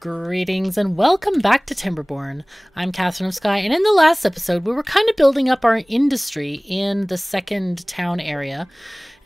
Greetings and welcome back to Timberborn. I'm Katherine of Sky, and in the last episode, we were kind of building up our industry in the second town area.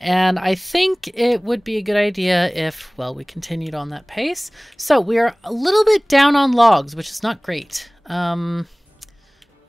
And I think it would be a good idea if, well, we continued on that pace. So we are a little bit down on logs, which is not great. Um,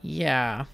yeah.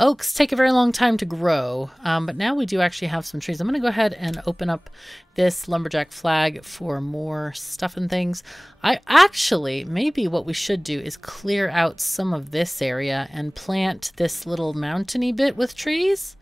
Oaks take a very long time to grow, um, but now we do actually have some trees. I'm going to go ahead and open up this lumberjack flag for more stuff and things. I actually, maybe what we should do is clear out some of this area and plant this little mountainy bit with trees.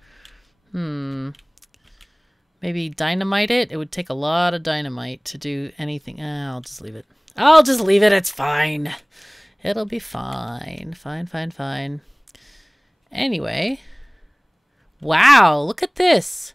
Hmm. Maybe dynamite it. It would take a lot of dynamite to do anything. Eh, I'll just leave it. I'll just leave it. It's fine. It'll be fine. Fine, fine, fine. Anyway. Wow, look at this.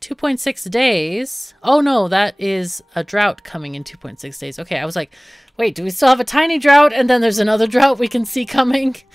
2.6 days. Oh no, that is a drought coming in 2.6 days. Okay, I was like, wait, do we still have a tiny drought? And then there's another drought we can see coming.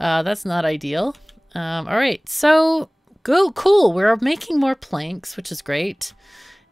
Uh, that's not ideal. Um, all right, so go cool. We're making more planks, which is great.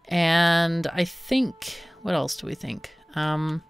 And I think, what else do we think? Um,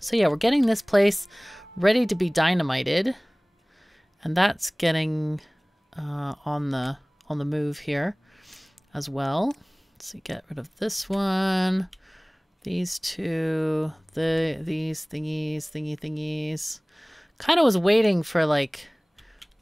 so yeah, we're getting this place ready to be dynamited. And that's getting uh, on the on the move here as well. Let's get rid of this one, these two, the these thingies, thingy thingies. Kind of was waiting for like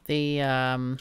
the um,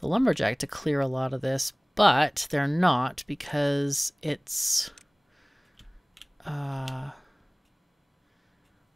the lumberjack to clear a lot of this, but they're not because it's uh,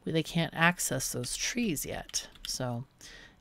they can't access those trees yet. So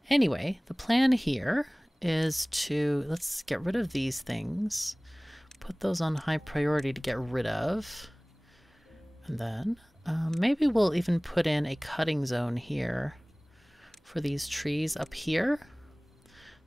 Anyway, the plan here is to, let's get rid of these things. Put those on high priority to get rid of. And then um, maybe we'll even put in a cutting zone here for these trees up here.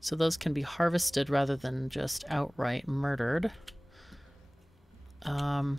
So those can be harvested rather than just outright murdered. Um,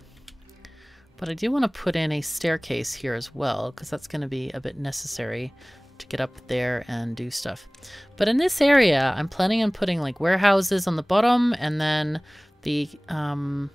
but I do want to put in a staircase here as well, because that's going to be a bit necessary to get up there and do stuff. But in this area, I'm planning on putting like warehouses on the bottom and then the um,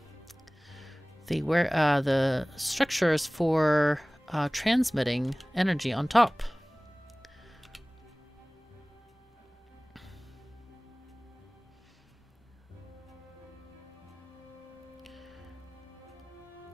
the where uh, the structures for uh, transmitting energy on top.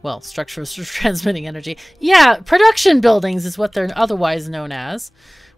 Well, structures for transmitting energy. Yeah, production buildings is what they're otherwise known as,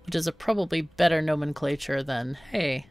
which is a probably better nomenclature than, hey,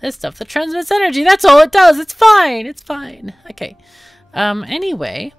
this stuff that transmits energy, that's all it does. It's fine. It's fine. Okay. Um, anyway,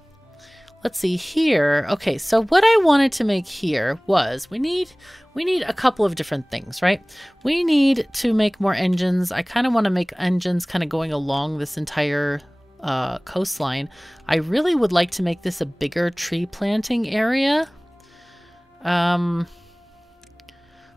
let's see here. Okay, so what I wanted to make here was we need we need a couple of different things, right? We need to make more engines. I kind of want to make engines kind of going along this entire uh, coastline. I really would like to make this a bigger tree planting area. Um,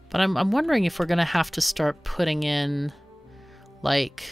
but I'm, I'm wondering if we're going to have to start putting in, like,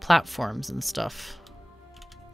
platforms and stuff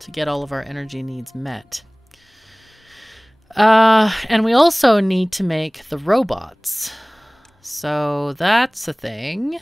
to get all of our energy needs met. Uh, and we also need to make the robots. So that's a thing.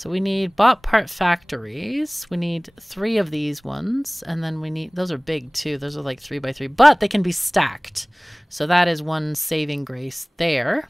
So we need bot part factories. We need three of these ones. And then we need, those are big too. Those are like three by three, but they can be stacked. So that is one saving grace there.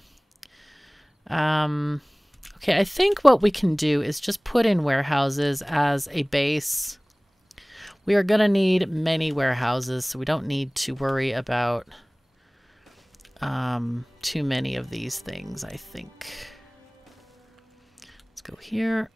Um, okay, I think what we can do is just put in warehouses as a base. We are going to need many warehouses, so we don't need to worry about um, too many of these things, I think. Go here.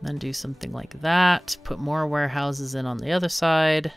Then do something like that. Put more warehouses in on the other side.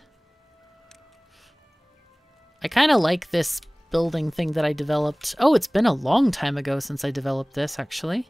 I kind of like this building thing that I developed. Oh, it's been a long time ago since I developed this, actually.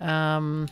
Um,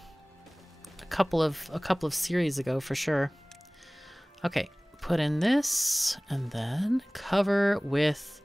a couple of a couple of series ago for sure. Okay, put in this and then cover with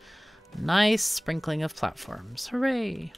nice sprinkling of platforms. Hooray!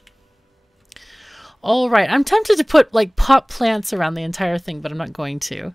All right, I'm tempted to put like pot plants around the entire thing, but I'm not going to.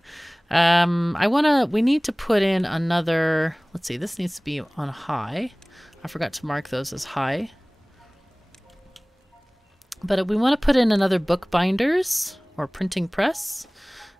Um, I want to, we need to put in another, let's see, this needs to be on high. I forgot to mark those as high. But we want to put in another bookbinders or printing press,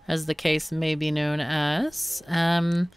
as the case may be known as. Um,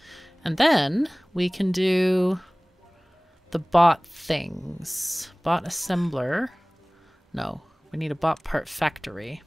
and then we can do the bot things. Bot assembler. No, we need a bot part factory.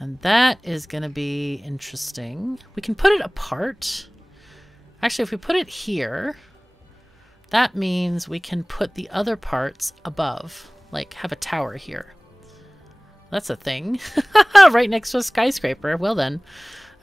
And that is going to be interesting. We can put it apart. Actually, if we put it here, that means we can put the other parts above. Like, have a tower here. That's a thing. right next to a skyscraper. Well then.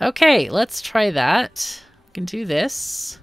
Okay, let's try that. We can do this.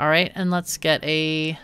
Alright, and let's get a...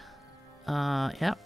Uh, yep.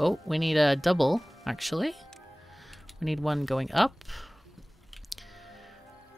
Oh, we need a double, actually. We need one going up.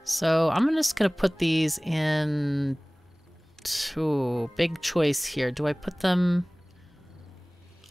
So I'm just going to put these in... To big choice here. Do I put them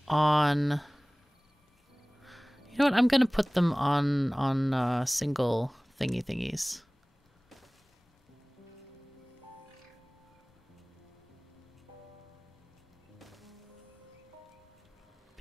on... You know what? I'm going to put them on, on uh, single thingy thingies.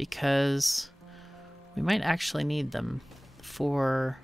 Because we might actually need them for...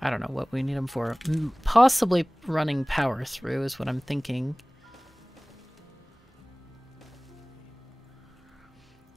I don't know what we need them for. Possibly running power through is what I'm thinking.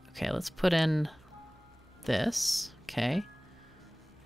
Okay, let's put in this. Okay.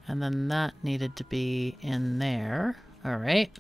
And then that needed to be in there. Alright.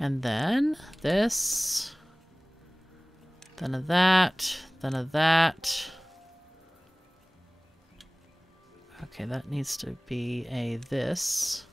And then this. Then that. Of that. Okay, that needs to be a this.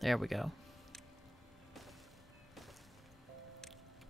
There we go.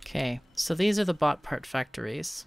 Okay, so these are the bot part factories.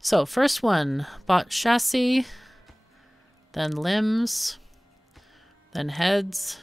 So first one, bot chassis, then limbs, then heads,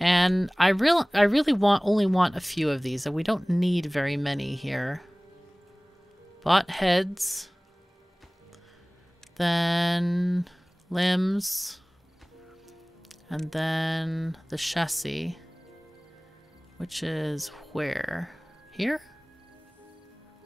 and I real I really want only want a few of these, and we don't need very many here. Bot heads. Then limbs. And then the chassis. Which is where? Here?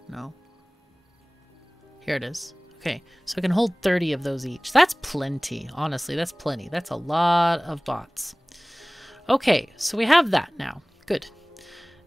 No. Here it is. Okay, so I can hold 30 of those each. That's plenty. Honestly, that's plenty. That's a lot of bots. Okay, so we have that now. Good.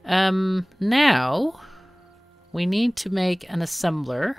Um, now we need to make an assembler,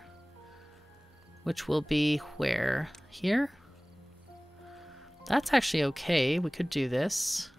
which will be where? Here? That's actually okay. We could do this.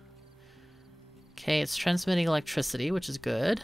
Okay, it's transmitting electricity, which is good.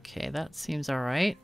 Okay, that seems alright.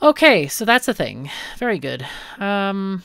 Okay, so that's a thing. Very good. Um,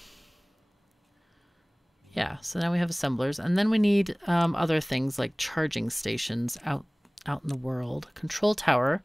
yeah, so now we have assemblers. And then we need um, other things like charging stations out, out in the world. Control tower.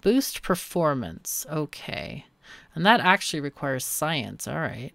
Boost performance. Okay. And that actually requires science. All right.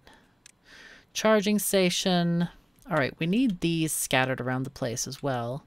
Charging station. All right, we need these scattered around the place as well.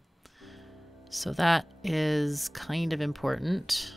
So that is kind of important.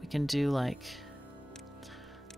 We can do like,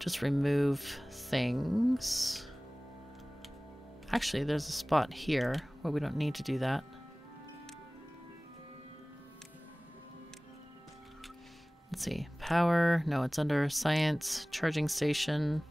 just remove things. Actually, there's a spot here where we don't need to do that. Let's see. Power. No, it's under science. Charging station.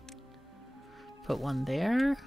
Put one there.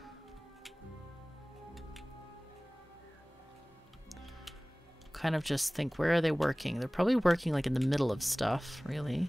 Kind of just think, where are they working? They're probably working like in the middle of stuff, really.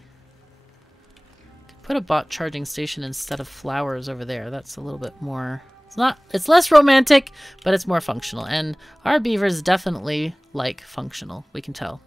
Put a bot charging station instead of flowers over there. That's a little bit more it's not, it's less romantic, but it's more functional. And our beavers definitely like functional. We can tell.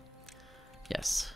Yes.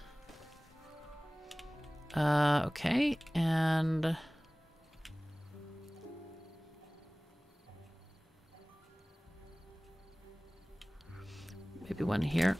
Uh, okay, and... Maybe one here.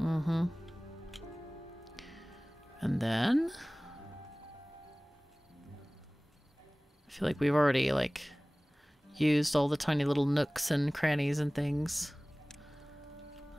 Mm-hmm. And then... feel like we've already, like, used all the tiny little nooks and crannies and things.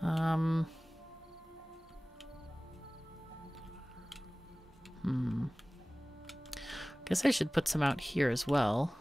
Um... Hmm. Guess I should put some out here as well.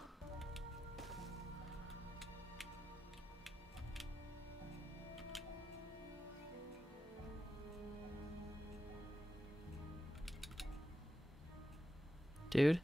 Dude.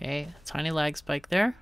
Okay, tiny lag spike there.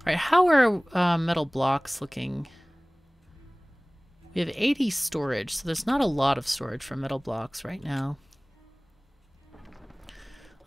Alright, how are uh, metal blocks looking? We have 80 storage, so there's not a lot of storage for metal blocks right now.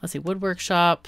Let's see, wood workshop.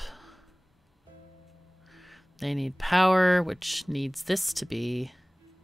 They need power, which needs this to be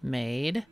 made.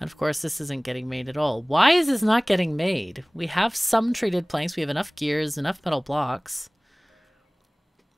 And of course, this isn't getting made at all. Why is this not getting made? We have some treated planks. We have enough gears, enough metal blocks.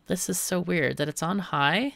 This is so weird that it's on high.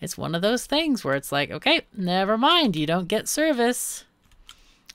It's one of those things where it's like, okay, never mind. You don't get service.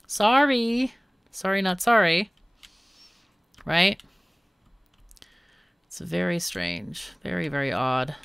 Sorry. Sorry, not sorry. Right? It's very strange. Very, very odd.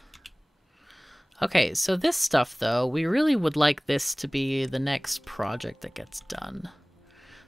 Okay, so this stuff, though, we really would like this to be the next project that gets done.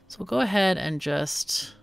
So we'll go ahead and just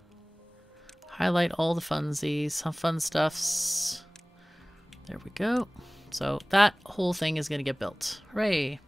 highlight all the funsies, some fun stuffs. There we go. So that whole thing is going to get built. Hooray!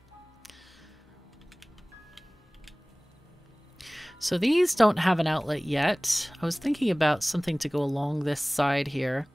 So these don't have an outlet yet. I was thinking about something to go along this side here.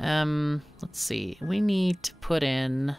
Um, let's see. We need to put in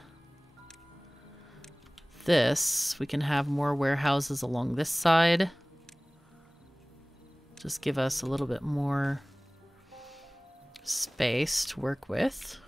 this. We can have more warehouses along this side. Just give us a little bit more space to work with.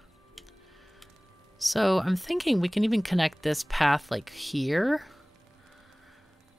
So I'm thinking we can even connect this path like here.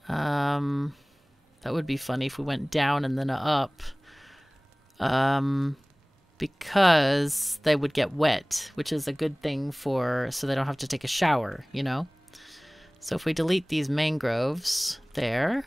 Um, that would be funny if we went down and then up. Um, because they would get wet, which is a good thing for so they don't have to take a shower, you know? So if we delete these mangroves there,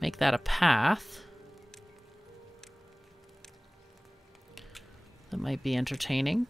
make that a path, that might be entertaining.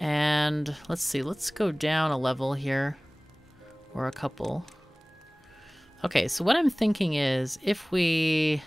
And let's see, let's go down a level here, or a couple. Okay, so what I'm thinking is if we...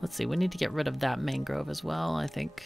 Let's see, we need to get rid of that mangrove as well, I think.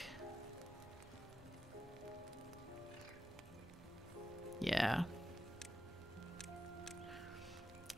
Yeah.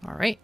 Alright.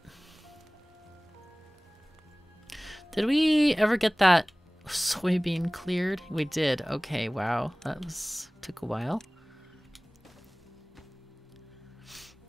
Did we ever get that soybean cleared? We did. Okay, wow. That was took a while.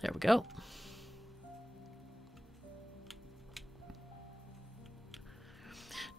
There we go.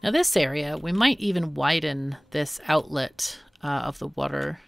Now this area, we might even widen this outlet uh, of the water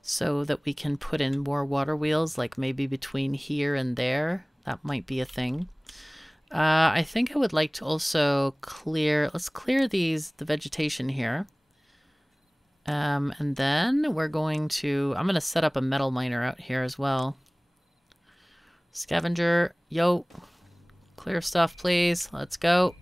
so that we can put in more water wheels, like maybe between here and there. That might be a thing. Uh, I think I would like to also clear, let's clear these, the vegetation here. Um, and then we're going to, I'm going to set up a metal miner out here as well. Scavenger, yo, clear stuff, please. Let's go.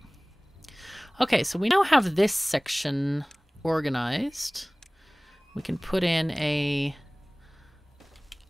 Okay, so we now have this section organized. We can put in a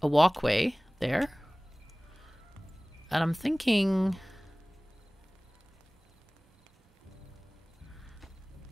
a walkway there. And I'm thinking...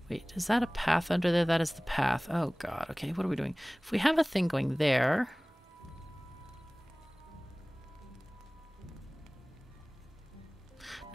Wait, is that a path under there? That is the path. Oh god, okay, what are we doing? If we have a thing going there...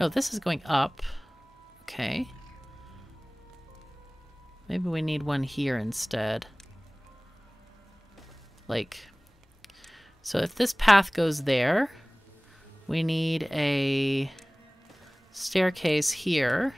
No, this is going up. Okay. Maybe we need one here instead. Like, so if this path goes there, we need a staircase here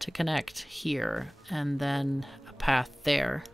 to connect here, and then a path there.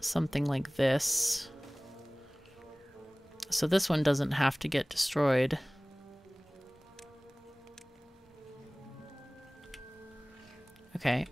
Something like this. So this one doesn't have to get destroyed. Okay.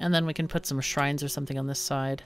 And then we can put some shrines or something on this side.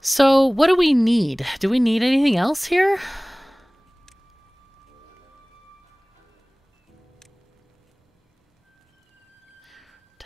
So what do we need? Do we need anything else here?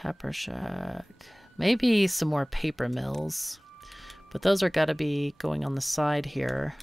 Tapper shack. Maybe some more paper mills. But those are gotta be going on the side here.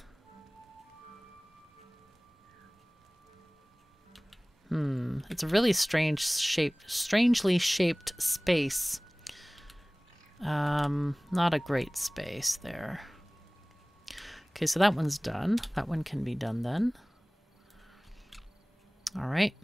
Hmm, it's a really strange shaped, strangely shaped space. Um, not a great space there. Okay, so that one's done. That one can be done then. All right.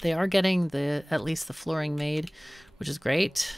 They are getting the at least the flooring made, which is great.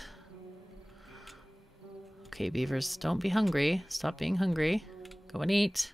Okay, beavers, don't be hungry. Stop being hungry. Go and eat.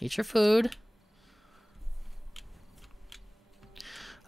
Eat your food.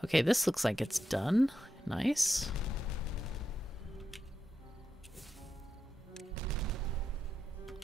Okay, this looks like it's done. Nice.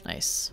Nice.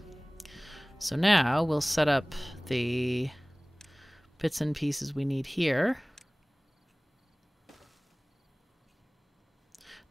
So now we'll set up the bits and pieces we need here.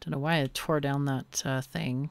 Don't know why I tore down that uh, thing.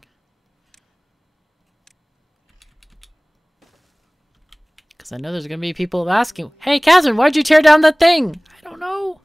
Because I know there's going to be people asking, Hey, Katherine, why'd you tear down that thing? I don't know.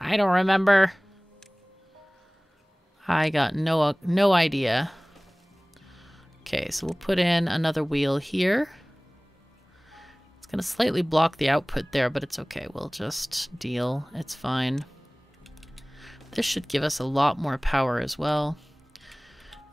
I don't remember. I got no, no idea. Okay, so we'll put in another wheel here. It's going to slightly block the output there, but it's okay. We'll just deal. It's fine. This should give us a lot more power as well.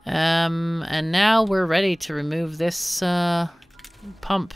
Um, and now we're ready to remove this uh, pump.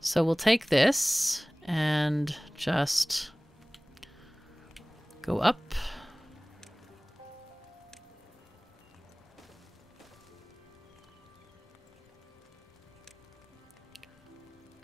So we'll take this and just go up.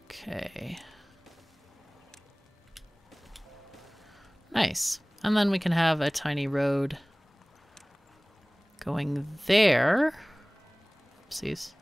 Okay. Nice. And then we can have a tiny road going there. Oopsies.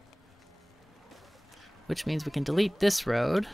Which means we can delete this road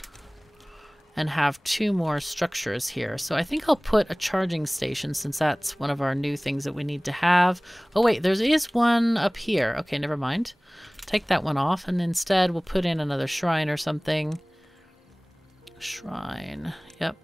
and have two more structures here. So I think I'll put a charging station since that's one of our new things that we need to have. Oh wait, there is one up here. Okay, never mind. Take that one off and instead we'll put in another shrine or something. Shrine. Yep.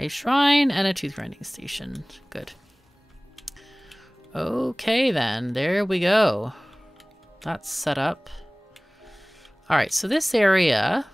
A shrine and a tooth grinding station. Good. Okay then, there we go. That's set up. Alright, so this area,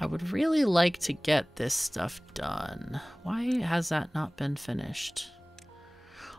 I would really like to get this stuff done. Why has that not been finished?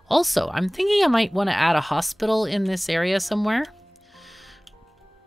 Also, I'm thinking I might want to add a hospital in this area somewhere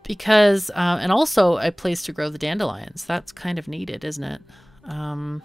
because uh, and also a place to grow the dandelions that's kind of needed isn't it um,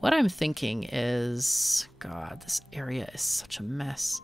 what i'm thinking is god this area is such a mess.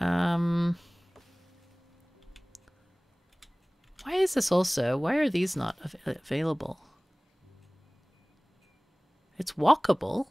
Um, why is this also why are these not av available? It's walkable.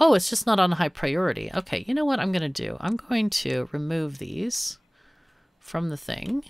Oh it's just not on high priority. Okay you know what i'm gonna do? I'm going to remove these from the thing.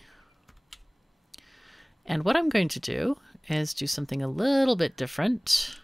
And what I'm going to do is do something a little bit different.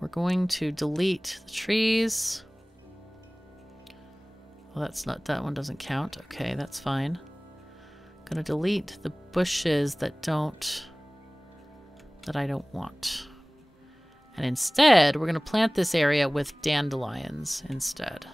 We're going to delete the trees. Well, that's not, that one doesn't count. Okay, that's fine. Gonna delete the bushes that don't, that I don't want. And instead, we're gonna plant this area with dandelions instead.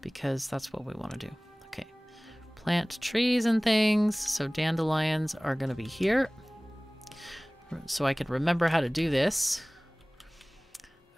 Because that's what we want to do plant trees and things. So dandelions are going to be here. So I can remember how to do this.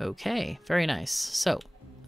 Okay, very nice. So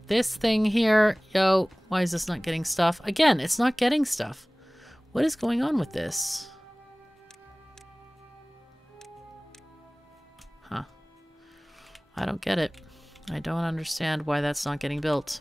this thing here, yo, why is this not getting stuff? Again, it's not getting stuff. What is going on with this? Huh. I don't get it. I don't understand why that's not getting built.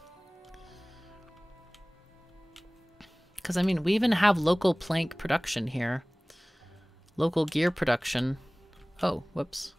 Because, I mean, we even have local plank production here. Local gear production. Oh, whoops.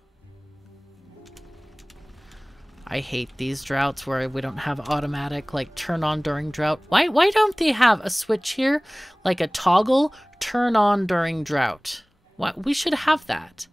I hate these droughts where we don't have automatic, like, turn on during drought. Why, why don't they have a switch here? Like a toggle, turn on during drought. Why, we should have that.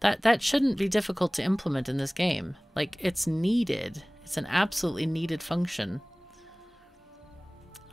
That, that shouldn't be difficult to implement in this game. Like, it's needed. It's an absolutely needed function.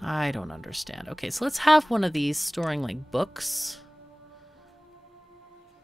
I don't understand. Okay, so let's have one of these storing like books.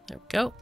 There we go.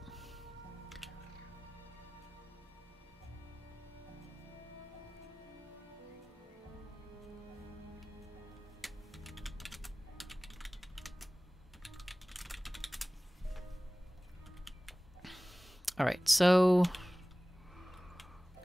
All right, so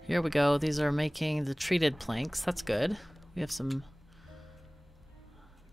here we go. These are making the treated planks. That's good. We have some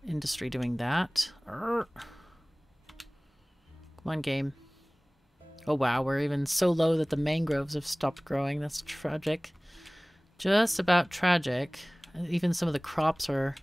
industry doing that. Arr. Come on, game. Oh wow, we're even so low that the mangroves have stopped growing. That's tragic. Just about tragic. Even some of the crops are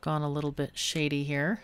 gone a little bit shady here.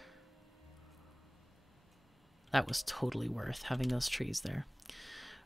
That was totally worth having those trees there.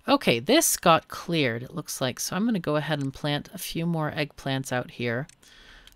Okay, this got cleared, it looks like. So I'm going to go ahead and plant a few more eggplants out here.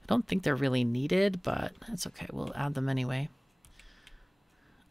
I don't think they're really needed, but it's okay. We'll add them anyway.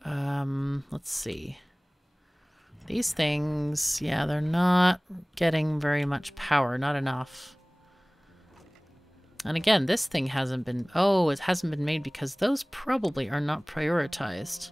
Um, let's see. These things, yeah, they're not getting very much power, not enough. And again, this thing hasn't been... Oh, it hasn't been made because those probably are not prioritized.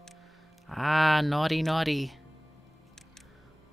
Ah, naughty, naughty.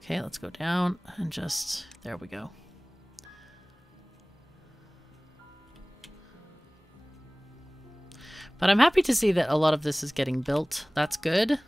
Okay, let's go down and just... There we go. But I'm happy to see that a lot of this is getting built. That's good.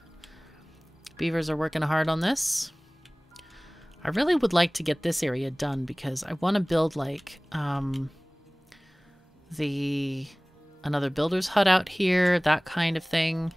Beavers are working hard on this. I really would like to get this area done because I want to build like um, the another builder's hut out here, that kind of thing.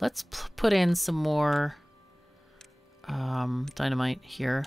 Let's put in some more um, dynamite here.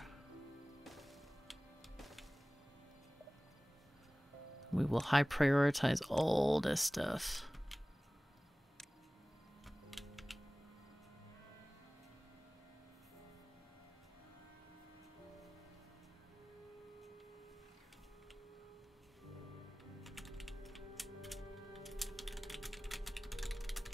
We will high prioritize all this stuff.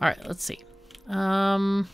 All right, let's see. Um,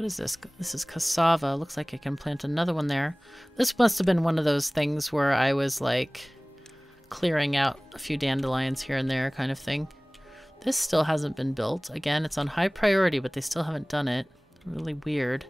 what is this? This is cassava. Looks like I can plant another one there. This must have been one of those things where I was like clearing out a few dandelions here and there kind of thing. This still hasn't been built. Again, it's on high priority, but they still haven't done it. Really weird.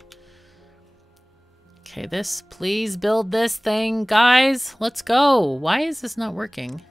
Okay, this. Please build this thing, guys. Let's go. Why is this not working?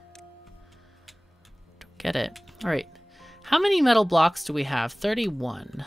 Don't get it. All right. How many metal blocks do we have? 31.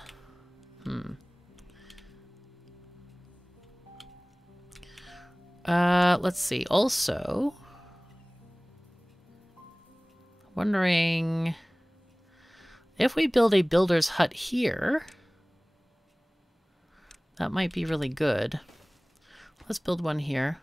Hmm. Uh, let's see. Also, wondering if we build a builder's hut here, that might be really good. Let's build one here.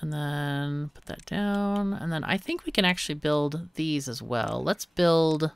And then put that down. And then I think we can actually build these as well. Let's build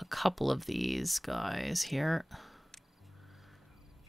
a couple of these guys here.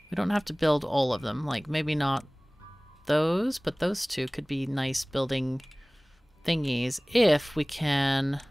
We don't have to build all of them. Like, maybe not those, but those two could be nice building thingies if we can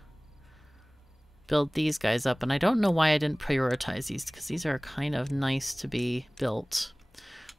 build these guys up. And I don't know why I didn't prioritize these, because these are kind of nice to be built.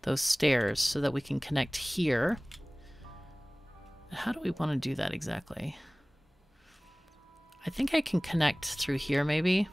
Those stairs, so that we can connect here. How do we want to do that exactly? I think I can connect through here maybe.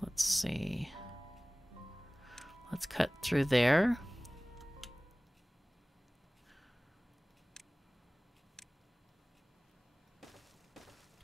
Let's see. Let's cut through there.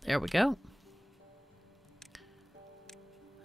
There we go.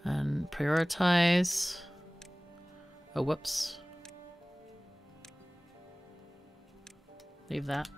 And prioritize. Oh, whoops. Leave that.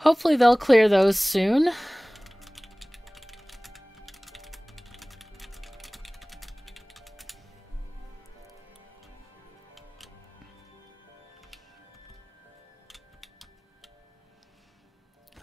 Hopefully they'll clear those soon.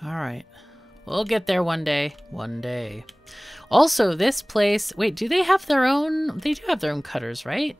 Alright. We'll get there one day. One day. Also, this place... Wait, do they have their own... They do have their own cutters, right?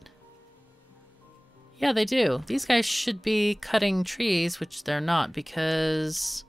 Yeah, they do. These guys should be cutting trees, which they're not because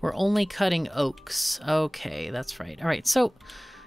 we're only cutting oaks. Okay, that's right. All right, so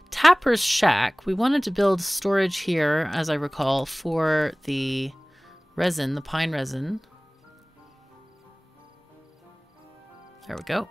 Tapper's Shack. We wanted to build storage here, as I recall, for the resin, the pine resin. There we go.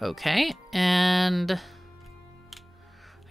Okay, and I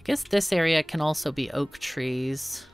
guess this area can also be oak trees.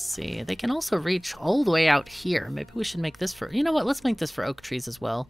See. They can also reach all the way out here. Maybe we should make this for... You know what? Let's make this for oak trees as well.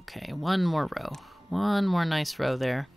Okay, one more row. One more nice row there.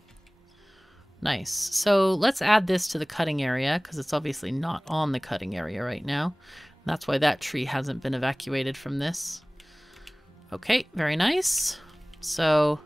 Nice. So let's add this to the cutting area because it's obviously not on the cutting area right now. That's why that tree hasn't been evacuated from this. Okay, very nice. So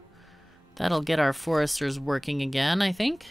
that'll get our foresters working again, I think.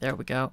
There we go.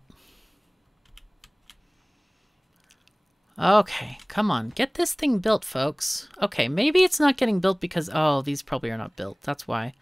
Okay, come on. Get this thing built, folks. Okay, maybe it's not getting built because... Oh, these probably are not built. That's why.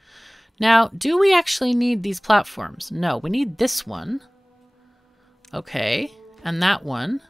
Now, do we actually need these platforms? No, we need this one. Okay, and that one.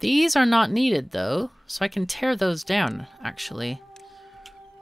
These are not needed, though, so I can tear those down, actually.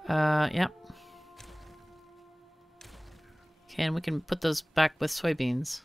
Uh, yep. Okay, and we can put those back with soybeans.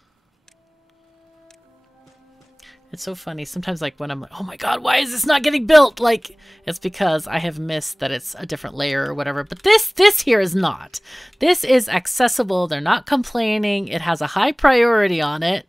It's so funny. Sometimes, like, when I'm like, oh my god, why is this not getting built? Like, it's because I have missed that it's a different layer or whatever. But this, this here is not. This is accessible. They're not complaining. It has a high priority on it.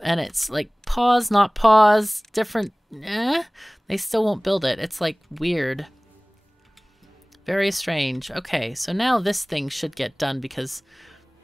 And it's like pause, not pause, different. Eh, they still won't build it. It's like weird. Very strange. Okay, so now this thing should get done because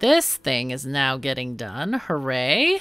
this thing is now getting done. Hooray.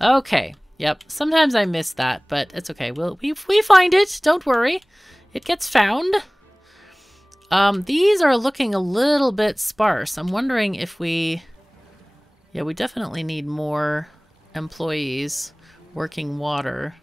Okay. Yep. Sometimes I miss that, but it's okay. We'll, we, we find it. Don't worry. It gets found. Um, these are looking a little bit sparse. I'm wondering if we... Yeah, we definitely need more employees working water.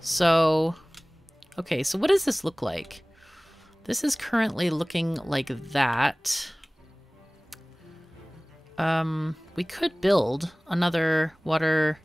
So, okay, so what does this look like? This is currently looking like that. Um, we could build another water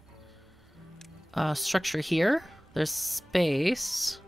uh, structure here. There's space.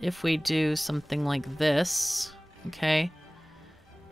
If we do something like this, okay.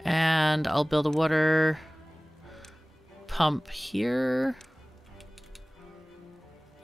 And I'll build a water pump here.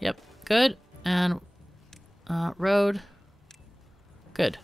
Yep, good. And uh, road. Good.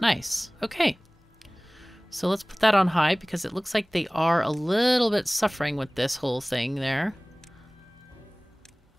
Nice. Okay. So let's put that on high because it looks like they are a little bit suffering with this whole thing there.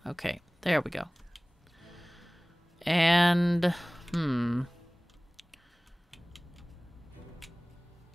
Okay, there we go. And, hmm.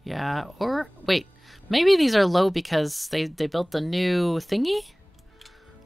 Yeah, or, wait, maybe these are low because they, they built the new thingy?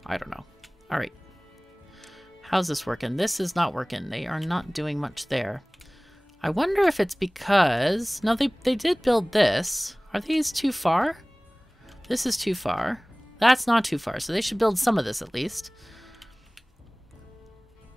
I don't know. All right. How's this working? This is not working. They are not doing much there. I wonder if it's because... No, they, they did build this. Are these too far? This is too far. That's not too far, so they should build some of this at least.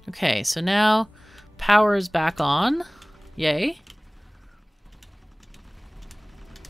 Okay, so now power is back on. Yay.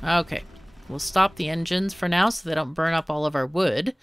Okay, we'll stop the engines for now so they don't burn up all of our wood.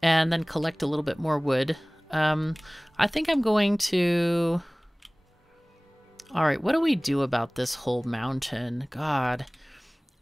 And then collect a little bit more wood. Um, I think I'm going to... Alright, what do we do about this whole mountain? God.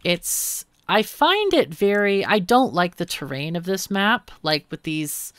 It's... I find it very... I don't like the terrain of this map. Like, with these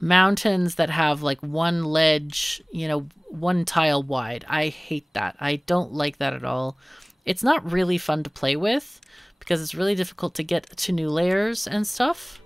mountains that have, like, one ledge, you know, one tile wide. I hate that. I don't like that at all. It's not really fun to play with because it's really difficult to get to new layers and stuff.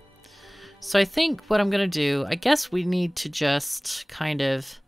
So I think what I'm going to do, I guess we need to just kind of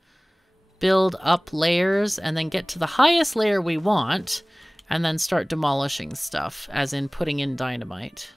build up layers and then get to the highest layer we want and then start demolishing stuff, as in putting in dynamite.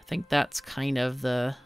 I think that's kind of the,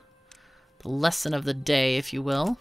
the lesson of the day, if you will.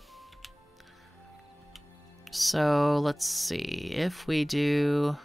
So let's see if we do...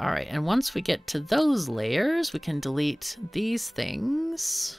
Alright, and once we get to those layers, we can delete these things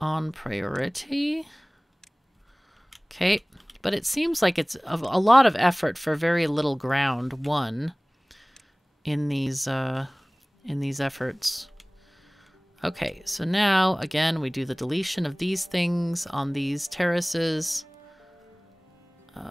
on priority. Okay, but it seems like it's a, a lot of effort for very little ground won in these uh, in these efforts. Okay, so now, again, we do the deletion of these things on these terraces.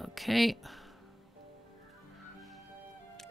Okay.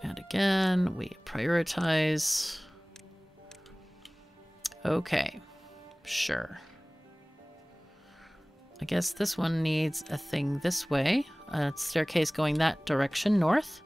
And again, we prioritize. Okay, sure. I guess this one needs a thing this way. A staircase going that direction, north.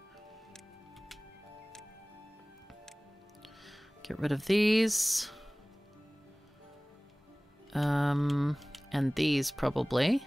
Get rid of these. Um, and these probably.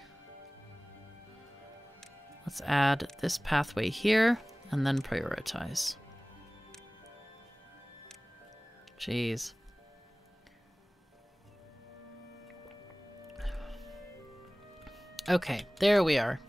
Let's add this pathway here and then prioritize. Jeez. Okay, there we are.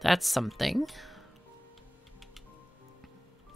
That's something.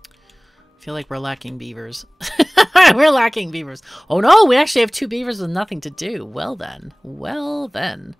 I feel like we're lacking beavers. we're lacking beavers. Oh no, we actually have two beavers with nothing to do. Well then. Well then.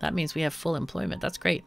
That means we have full employment. That's great.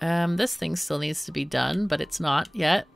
Um, this thing still needs to be done, but it's not yet.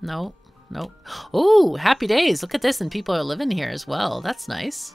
No, no. Oh, happy days. Look at this, and people are living here as well. That's nice.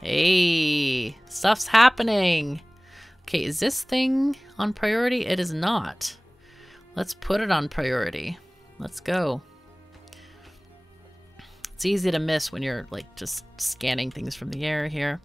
Hey, stuff's happening. Okay, is this thing on priority? It is not. Let's put it on priority. Let's go. It's easy to miss when you're like just scanning things from the air here.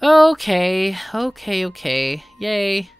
Okay, okay, okay. Yay.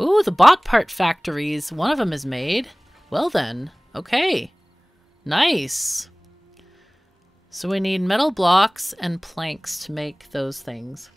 Ooh, the bot part factories. One of them is made. Well then, okay. Nice. So we need metal blocks and planks to make those things.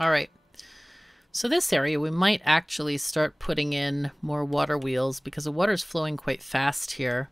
All right. So this area, we might actually start putting in more water wheels because the water's flowing quite fast here.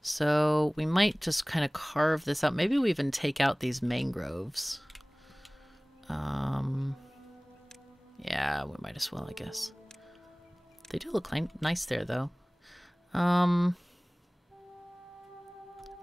So we might just kind of carve this out. Maybe we even take out these mangroves. Um, yeah, we might as well, I guess. They do look nice there, though. Um,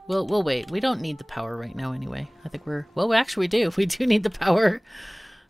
We'll, we'll wait. We don't need the power right now anyway. I think we're... Well, actually we do. We do need the power.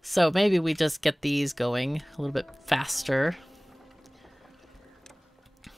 So maybe we just get these going a little bit faster.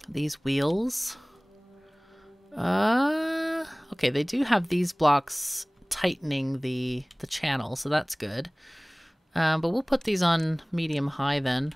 These wheels. Uh, okay, they do have these blocks tightening the, the channel, so that's good. Um, but we'll put these on medium high then.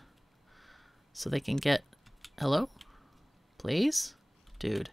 So they can get... Hello? Please? Dude.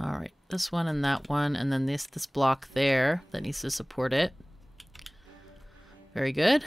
Alright, this one and that one, and then this this block there that needs to support it. Very good.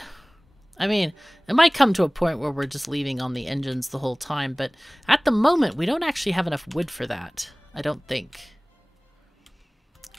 I mean, it might come to a point where we're just leaving on the engines the whole time, but at the moment, we don't actually have enough wood for that. I don't think.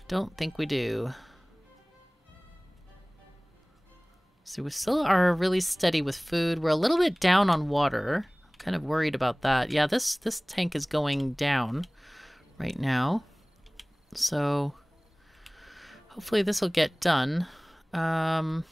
Don't think we do. So we still are really steady with food. We're a little bit down on water. I'm kind of worried about that. Yeah, this, this tank is going down right now. So hopefully this will get done. Um,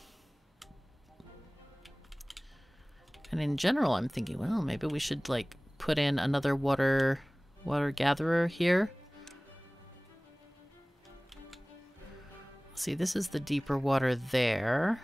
and in general, I'm thinking, well, maybe we should like put in another water water gatherer here. See, this is the deeper water there.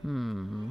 Hmm.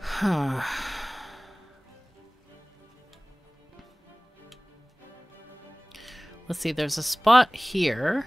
Huh. Let's see, there's a spot here,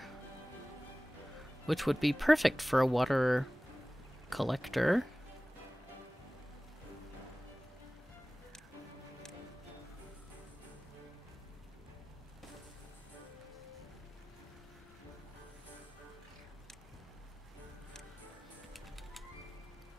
which would be perfect for a water collector.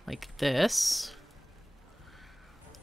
Like this.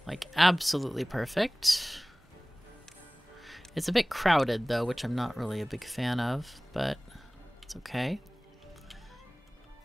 Like absolutely perfect. It's a bit crowded, though, which I'm not really a big fan of, but it's okay.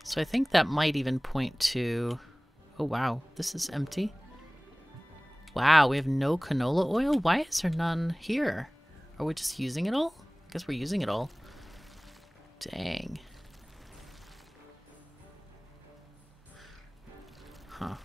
So I think that might even point to... Oh, wow. This is empty. Wow, we have no canola oil? Why is there none here? Are we just using it all? I guess we're using it all. Dang. Huh.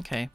Okay.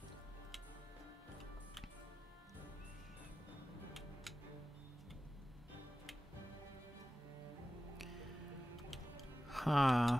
Huh.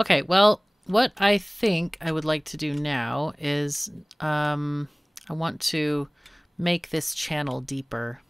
Okay, well, what I think I would like to do now is um, I want to make this channel deeper.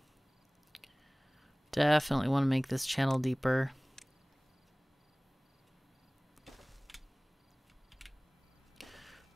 Definitely want to make this channel deeper.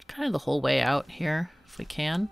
Kind of the whole way out here, if we can.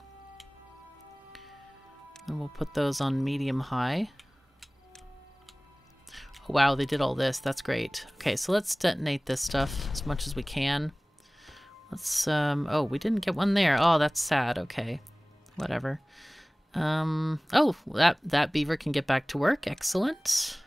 And we'll put those on medium high. Oh, wow, they did all this. That's great. Okay, so let's detonate this stuff as much as we can. Let's, um, oh, we didn't get one there. Oh, that's sad. Okay, whatever. Um, oh, that, that beaver can get back to work. Excellent.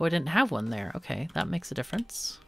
Oh, I didn't have one there. Okay, that makes a difference.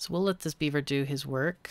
So we'll let this beaver do his work.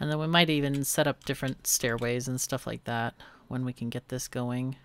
And then we might even set up different stairways and stuff like that when we can get this going.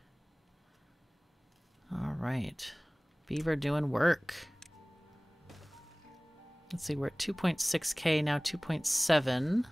All right. Beaver doing work. Let's see, we're at 2.6k, now 2.7.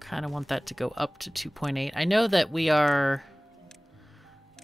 Kind of want that to go up to 2.8. I know that we are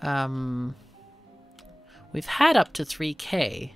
um, we've had up to 3k.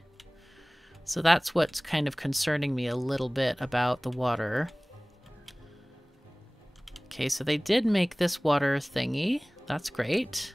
So that's what's kind of concerning me a little bit about the water. Okay, so they did make this water thingy. That's great.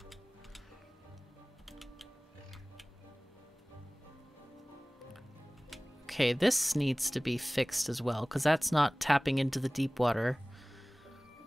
Okay, this needs to be fixed as well, because that's not tapping into the deep water.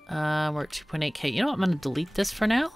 Uh, we're at 2.8k. You know what? I'm going to delete this for now.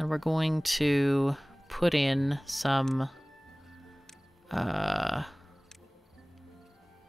And we're going to put in some uh,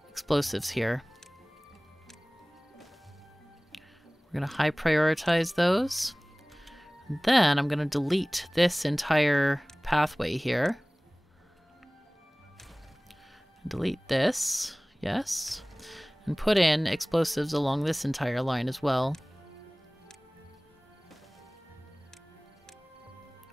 explosives here. We're going to high prioritize those. And then I'm going to delete this entire pathway here. Delete this. Yes. And put in explosives along this entire line as well.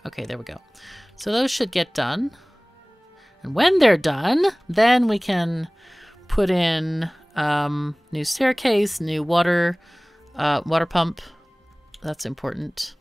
Okay, there we go. So those should get done. And when they're done, then we can put in um, new staircase, new water, uh, water pump. That's important.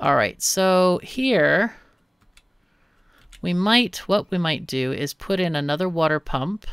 All right, so here we might, what we might do is put in another water pump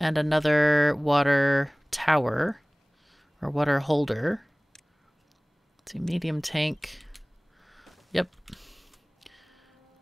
and another water tower or water holder. Let's see, medium tank. Yep.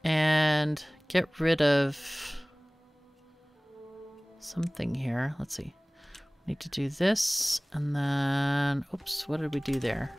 And get rid of something here. Let's see. Need to do this and then, oops, what did we do there?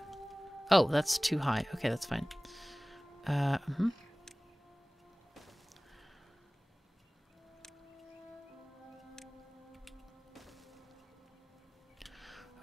Oh, that's too high. Okay, that's fine. Uh, mm -hmm.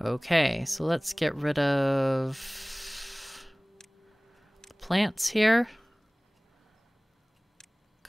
Okay, so let's get rid of plants here.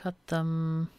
Cut them.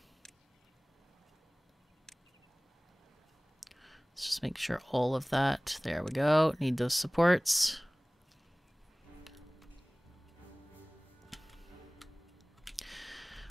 Let's just make sure all of that. There we go. Need those supports.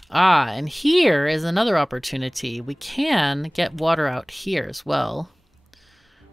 Ah, and here is another opportunity. We can get water out here as well.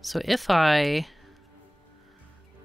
So if I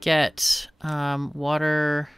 get um, water...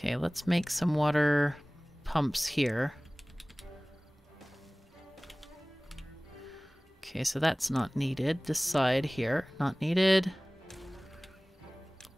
Okay, let's make some water pumps here. Okay, so that's not needed. This side here, not needed.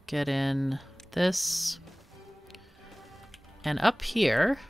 Get in this. And up here,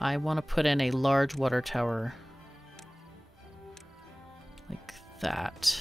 I want to put in a large water tower. Like that.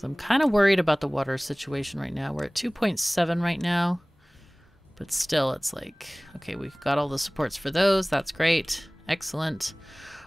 Because I'm kind of worried about the water situation right now. We're at 2.7 right now. But still, it's like, okay, we've got all the supports for those. That's great. Excellent.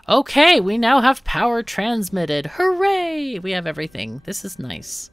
Okay, we now have power transmitted. Hooray! We have everything. This is nice.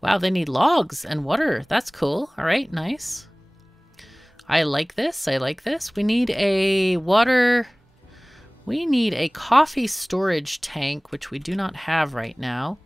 Wow, they need logs and water. That's cool. All right, nice. I like this. I like this. We need a water... We need a coffee storage tank, which we do not have right now.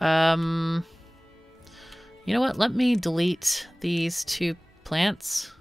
Um, you know what? Let me delete these two plants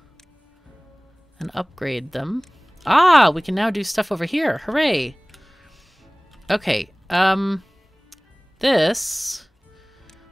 and upgrade them. Ah, we can now do stuff over here. Hooray. Okay, um, this...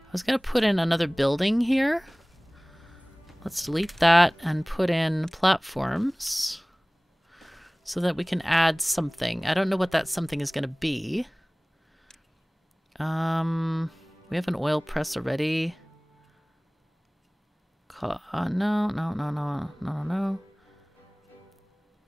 I was going to put in another building here. Let's delete that and put in platforms so that we can add something. I don't know what that something is going to be. Um, we have an oil press already. Uh, no, no, no, no, no, no.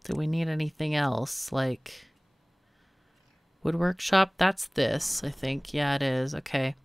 Do we need anything else? Like wood workshop? That's this, I think. Yeah, it is. Okay.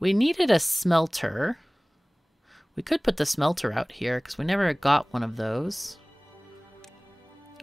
We needed a smelter. We could put the smelter out here because we never got one of those.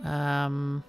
Um,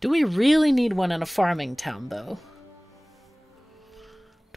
do we really need one in a farming town, though?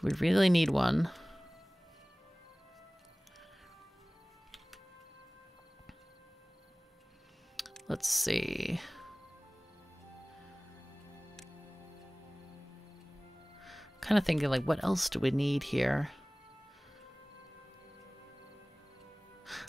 We really need one? Let's see. kind of thinking like what else do we need here?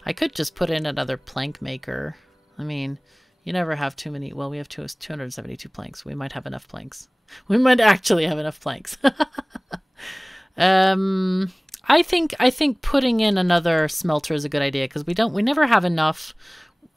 I could just put in another plank maker. I mean you never have too many well we have two, 272 planks. We might have enough planks. We might actually have enough planks um I think I think putting in another smelter is a good idea because we don't we never have enough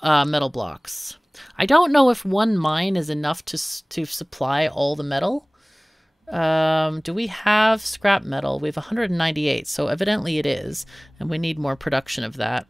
uh, metal blocks I don't know if one mine is enough to to supply all the metal um, do we have scrap metal? We have 198, so evidently it is, and we need more production of that.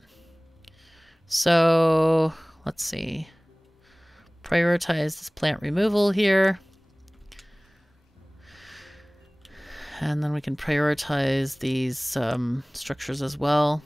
So, let's see. Prioritize this plant removal here. And then we can prioritize these um, structures as well.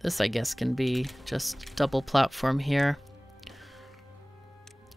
This, I guess, can be just double platform here.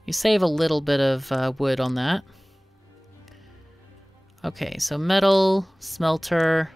You save a little bit of uh, wood on that. Okay, so metal, smelter.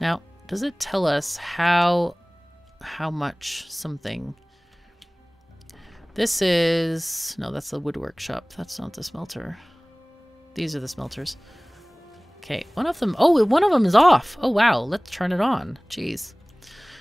Now, does it tell us how how much something... This is... No, that's the wood workshop. That's not the smelter. These are the smelters. Okay, one of them... Oh, one of them is off. Oh, wow. Let's turn it on. Jeez.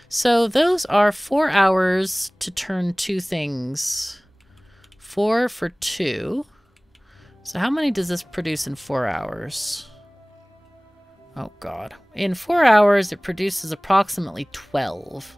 So those are four hours to turn two things Four for two. So how many does this produce in four hours? Oh god. In four hours, it produces approximately 12.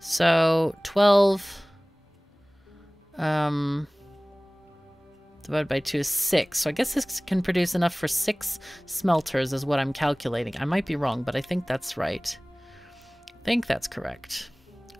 So 12 um, divided by 2 is 6. So I guess this can produce enough for 6 smelters is what I'm calculating. I might be wrong, but I think that's right. I think that's correct.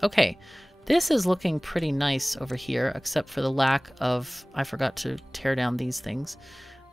Okay, this is looking pretty nice over here, except for the lack of... I forgot to tear down these things.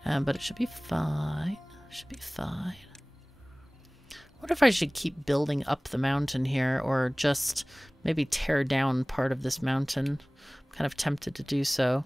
Um, but it should be fine. Should be fine. What if I should keep building up the mountain here, or just maybe tear down part of this mountain? Kind of tempted to do so.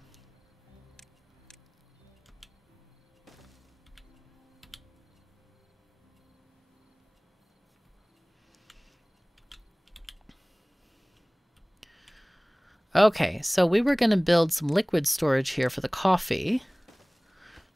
Okay, so we were going to build some liquid storage here for the coffee.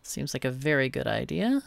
Seems like a very good idea.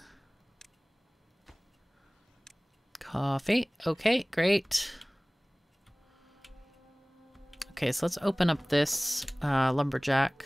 Coffee. Okay, great. Okay, so let's open up this uh, lumberjack.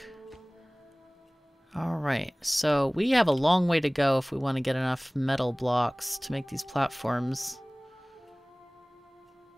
All right, so we have a long way to go if we want to get enough metal blocks to make these platforms.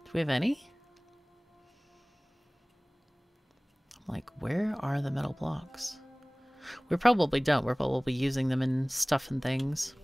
Do we have any? Like, where are the metal blocks? We probably don't. We're probably using them in stuff and things.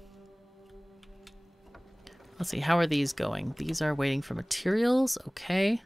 Let's see, how are these going? These are waiting for materials. Okay.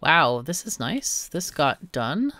Wow, this is nice. This got done.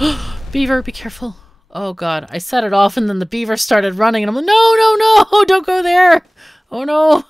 beaver, be careful. Oh god, I set it off and then the beaver started running and I'm like, no, no, no, don't go there. Oh no.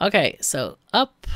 Okay, so up,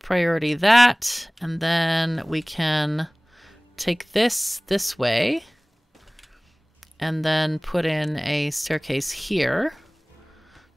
priority that, and then we can take this this way and then put in a staircase here.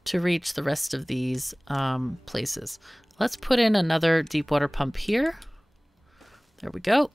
to reach the rest of these um, places. Let's put in another deep water pump here. There we go.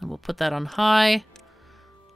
And we'll put that on high.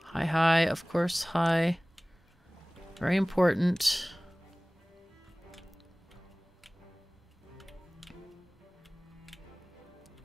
High, high, of course, high. Very important.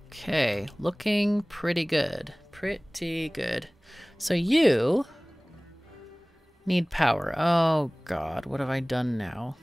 Okay, looking pretty good. Pretty good. So you need power. Oh god, what have I done now?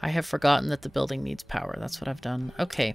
I have forgotten that the building needs power. That's what I've done. Okay.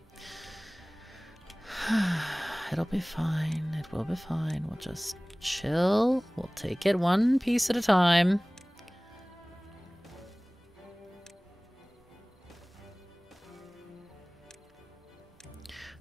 It'll be fine. It will be fine. We'll just chill. We'll take it one piece at a time.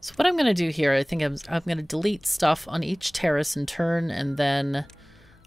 So what I'm going to do here, I think I'm, I'm going to delete stuff on each terrace in turn, and then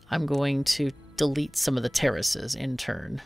I'm going to delete some of the terraces in turn.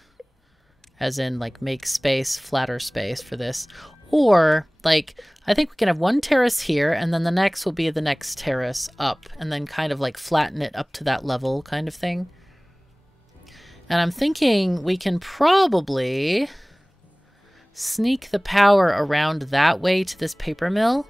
As in, like, make space, flatter space for this. Or, like, I think we can have one terrace here, and then the next will be the next terrace up, and then kind of, like, flatten it up to that level kind of thing. And I'm thinking we can probably sneak the power around that way to this paper mill.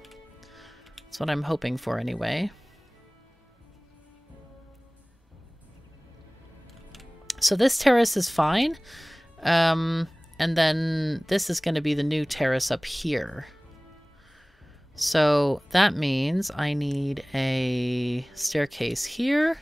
That's what I'm hoping for anyway. So this terrace is fine. Um, and then this is going to be the new terrace up here. So that means I need a staircase here.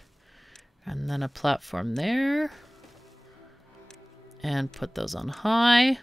And then a platform there. And put those on high.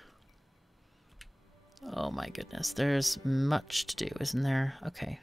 Oh my goodness, there's much to do, isn't there? Okay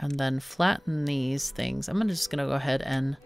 and then flatten these things. I'm just going to go ahead and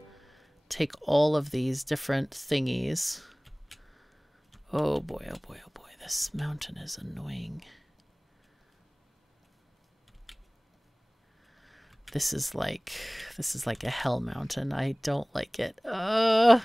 take all of these different thingies. Oh boy, oh boy, oh boy. This mountain is annoying. This is like, this is like a hell mountain. I don't like it. Uh,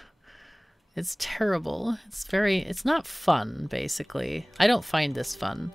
it's terrible. It's very, it's not fun, basically. I don't find this fun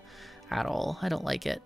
at all. I don't like it.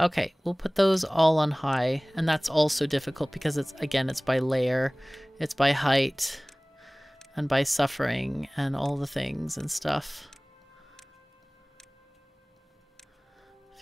Okay, we'll put those all on high, and that's also difficult because it's, again, it's by layer, it's by height, and by suffering, and all the things and stuff.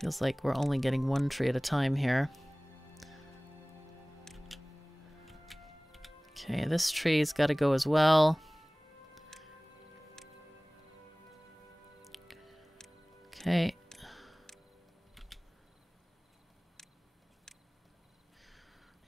Feels like we're only getting one tree at a time here. Okay, this tree's got to go as well. Okay,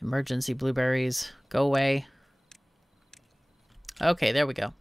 Emergency blueberries. Go away. Okay, there we go.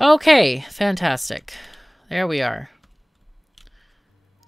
Okay, fantastic. There we are.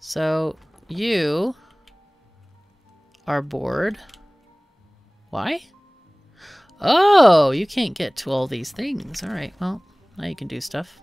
So, you are bored. Why? Oh, you can't get to all these things. All right, well, now you can do stuff.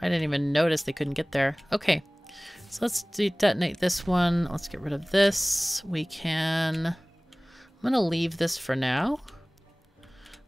I didn't even notice they couldn't get there. Okay. So let's detonate this one. Let's get rid of this. We can... I'm going to leave this for now.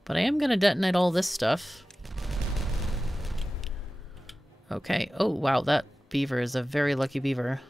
But I am going to detonate all this stuff. Okay. Oh, wow. That beaver is a very lucky beaver.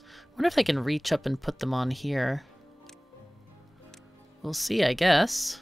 I wonder if I can reach up and put them on here. We'll see, I guess.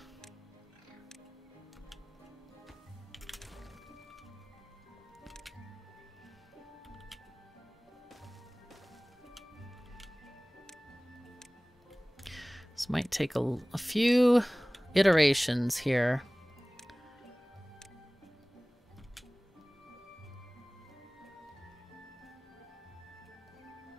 This might take a, a few iterations here.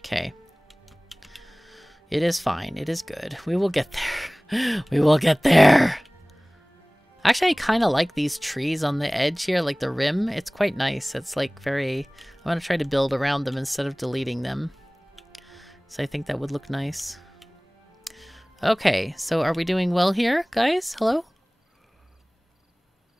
Okay. It is fine. It is good. We will get there. we will get there. Actually, I kind of like these trees on the edge here, like the rim. It's quite nice. It's like very... I'm going to try to build around them instead of deleting them. So I think that would look nice. Okay, so are we doing well here, guys? Hello?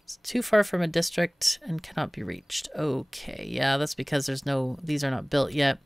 It's too far from a district and cannot be reached. Okay, yeah, that's because there's no... These are not built yet.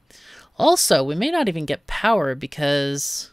Also, we may not even get power because...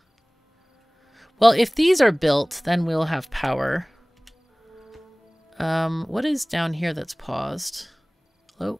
Well, if these are built, then we'll have power. Um, what is down here that's paused? Hello?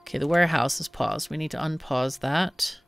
Okay, the warehouse is paused. We need to unpause that.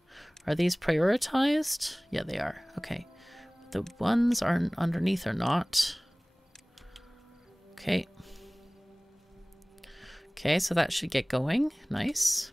Are these prioritized? Yeah, they are. Okay. The ones are underneath are not. Okay. Okay, so that should get going. Nice.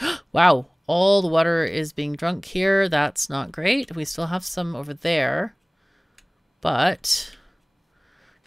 wow, all the water is being drunk here. That's not great. We still have some over there. But,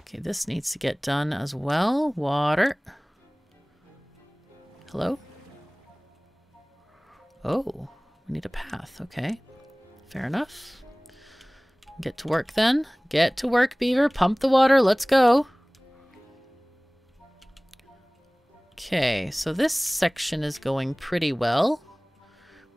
okay, this needs to get done as well. Water. Hello? Oh, we need a path. Okay, fair enough. Get to work then. Get to work, Beaver. Pump the water. Let's go. Okay, so this section is going pretty well.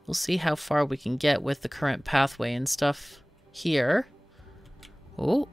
We'll see how far we can get with the current pathway and stuff here. Oh.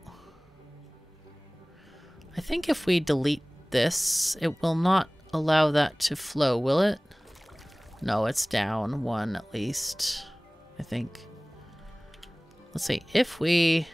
I think if we delete this, it will not allow that to flow, will it? No, it's down one at least, I think. Let's see, if we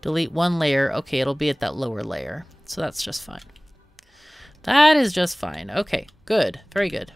delete one layer, okay, it'll be at that lower layer. So that's just fine. That is just fine. Okay, good. Very good.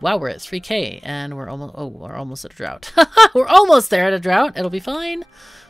Wow, we're at 3k and we're almost oh, we're almost at a drought. we're almost there at a drought. It'll be fine.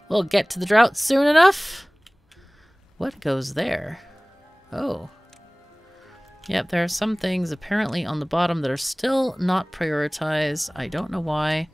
We'll get to the drought soon enough. What goes there? Oh. Yep, there are some things apparently on the bottom that are still not prioritized. I don't know why.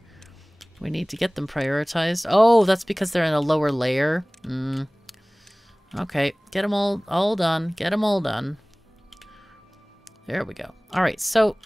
We need to get them prioritized. Oh, that's because they're in a lower layer. Mm. Okay, get them all, all done. Get them all done. There we go. All right, so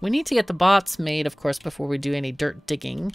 we need to get the bots made, of course, before we do any dirt digging.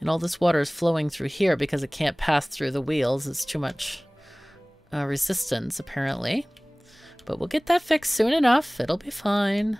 And all this water is flowing through here because it can't pass through the wheels. It's too much uh, resistance, apparently. But we'll get that fixed soon enough. It'll be fine.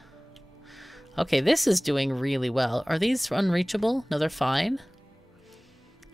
Okay, this is doing really well. Are these unreachable? No, they're fine.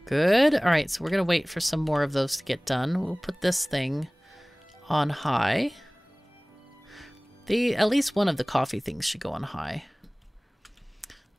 Good. All right, so we're going to wait for some more of those to get done. We'll put this thing on high. At least one of the coffee things should go on high.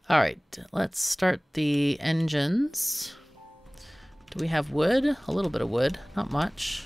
Alright, let's start the engines. Do we have wood? A little bit of wood, not much.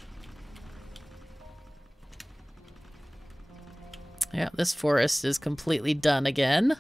Yeah, this forest is completely done again.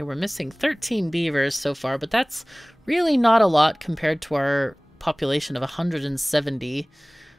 Okay, we're missing 13 beavers so far, but that's really not a lot compared to our population of 170.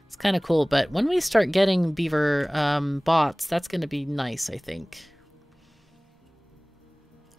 It's kind of cool, but when we start getting beaver um, bots, that's going to be nice, I think.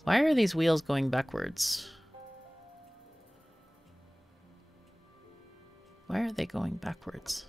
Why are these wheels going backwards? Why are they going backwards?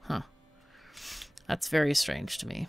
Huh. That's very strange to me.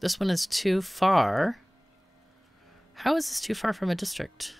This one is too far. How is this too far from a district?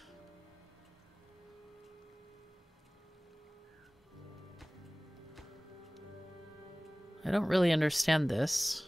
I don't really understand this.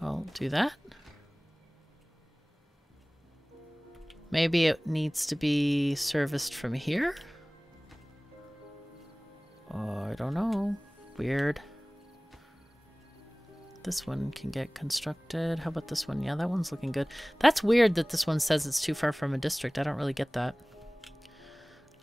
I'll do that. Maybe it needs to be serviced from here? Oh, I don't know. Weird. This one can get constructed. How about this one? Yeah, that one's looking good. That's weird that this one says it's too far from a district. I don't really get that.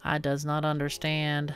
I does not understand.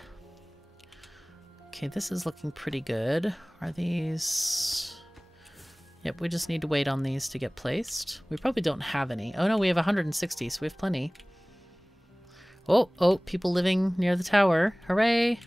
Okay, this is looking pretty good. Are these... Yep, we just need to wait on these to get placed. We probably don't have any. Oh no, we have 160, so we have plenty. Oh, oh, people living near the tower. Hooray!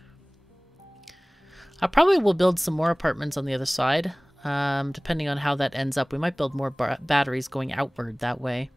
I probably will build some more apartments on the other side. Um, depending on how that ends up, we might build more batteries going outward that way.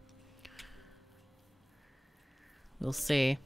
We'll see.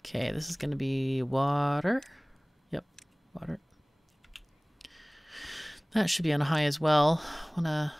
Okay, this is going to be water. Yep, water. That should be on high as well. want to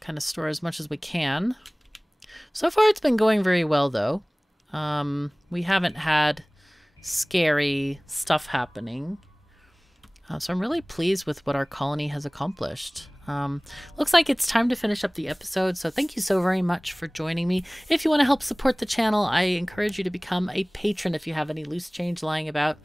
kind of store as much as we can. So far it's been going very well though. Um, we haven't had scary stuff happening. Uh, so I'm really pleased with what our colony has accomplished. Um, looks like it's time to finish up the episode, so thank you so very much for joining me. If you want to help support the channel, I encourage you to become a patron if you have any loose change lying about.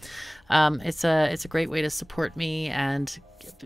Um, it's a it's a great way to support me and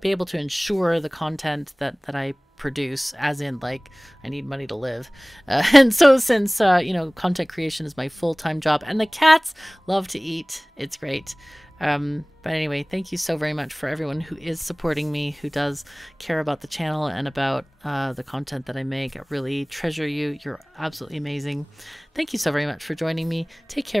be able to ensure the content that that I produce as in like i need money to live uh, and so since uh, you know content creation is my full-time job and the cats love to eat it's great um, but anyway, thank you so very much for everyone who is supporting me, who does care about the channel and about uh, the content that I make. I really treasure you. You're absolutely amazing. Thank you so very much for joining me. Take care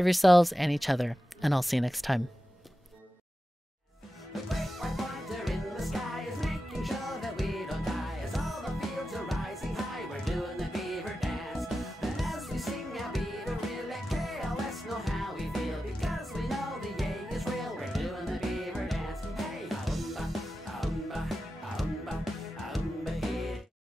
of yourselves and each other, and I'll see you next time.